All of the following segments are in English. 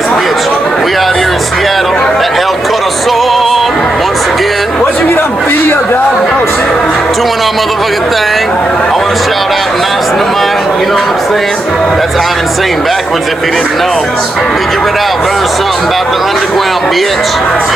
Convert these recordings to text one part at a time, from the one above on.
this bitch. We out here in Seattle at El Corazon once again. What'd you get on video, dog? Oh, shit. Doing our motherfucking thing. I want to shout out Enasnimi, you know what I'm saying? That's I'm Insane backwards if he didn't know. Figure it out, learn something about the underground, bitch.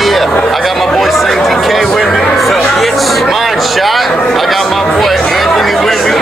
Yeah, I got my boy Saint TK with me. So, bitch, mind shot. I got my boy Anthony with me.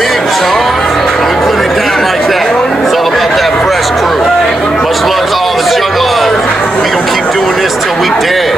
Big John. We put it down like that. We dead.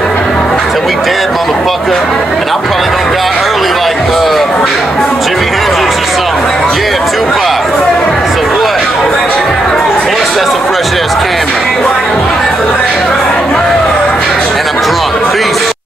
Till we dead, motherfucker. And I'm probably gonna